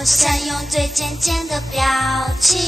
我想用最简简的表情，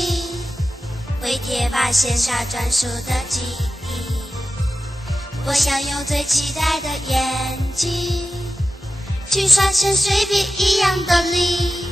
为贴吧写下专属的记忆。我想用最期待的眼睛，去刷新水笔一样的你。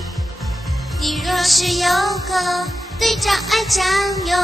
你若是游客，对障碍将有；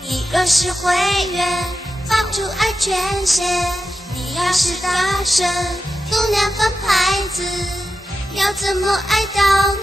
你若是会员，发出爱权限。你要是大声，读两份牌子，要怎么爱到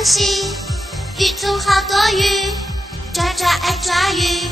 关系。鱼兔好多鱼，抓抓爱抓鱼。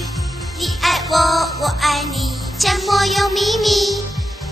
你爱我，我爱你，缄默有秘密。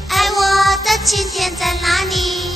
爱我的晴天在哪里？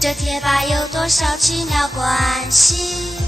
这贴吧有多少奇妙关系？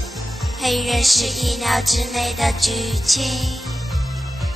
黑人是意料之内的剧情。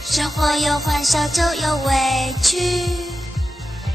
生活有欢笑就有委屈，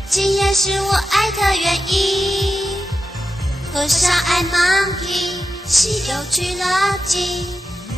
今夜是我爱的原因。和尚爱盲品，西游去了经，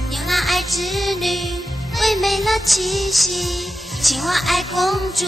牛郎爱织女，唯美了气息。青蛙爱公主，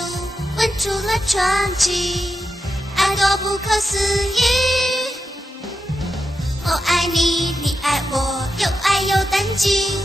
问出了传奇，爱多不可思议。你，你爱我，又爱又等级，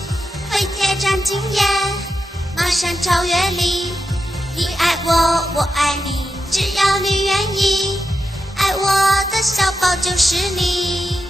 会铁战经验。马上超越你，你爱我，我爱你，只要你愿意，爱我的小宝就是你。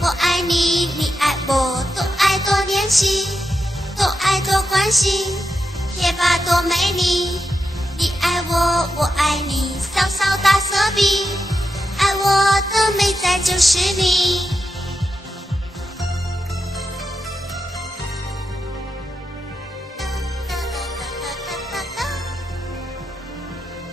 我爱你，你爱我，多爱多联系，多爱多关心，贴吧多美丽。你爱我，我爱你，骚骚大色逼，爱我的美仔就是你。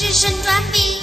是神转笔，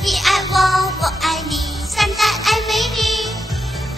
你爱我我爱你，三代爱美女，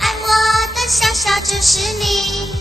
爱我的小小就是你。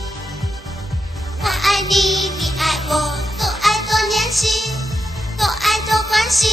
我爱你你爱我，多爱多联系，多爱多关心，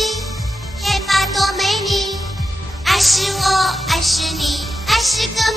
黑发多美丽，爱是我爱是你，爱是个。